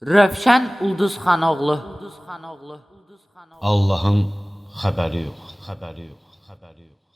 Rövşən Ulduzxanoğlu. Allahın xəbəri yox, xəbəri yox, xəbəri yox.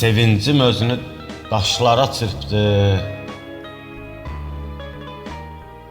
Sevincim özünü daşlara çırpdı.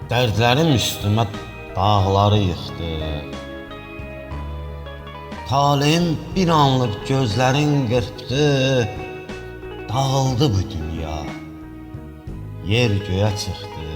Dərdlərim üstümə dağları yıxdı. Talihim bir anlıq gözlərin qırpdı. Dağıldı bu dünya. Yer göyə çıxdı.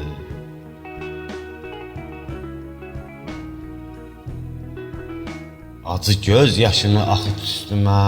Acı göz yaşını axıt üstümə.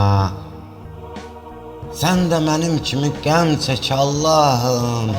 Sən də mənim kimi qəm çək Allahım.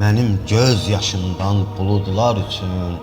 Mənim göz yaşımdan buludlar üçün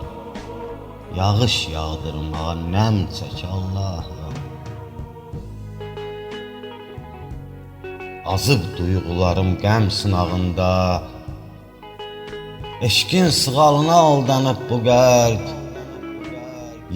yağış yağdırmağa nəm çək Allahım. Azıb duyğularım qəm sınağında Eşqin sığalına aldanıb bu qəlb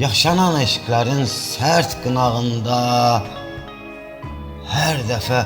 Yaşanan eşqlərin sərt qınağında Hər dəfə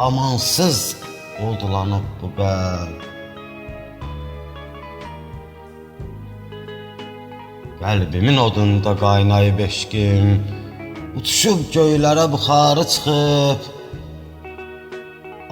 amansız bu qəlb Qəlbimin odunda qaynayıb eşqim Uçuşub göylərə buxarı çıxıb.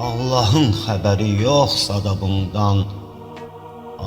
Allahın xəbəri yoxsa da bundan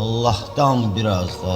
Allahdan biraz da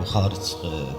yuxarı çıxıb.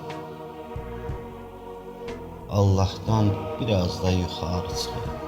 Allahdan biraz da yuxarı çıxıb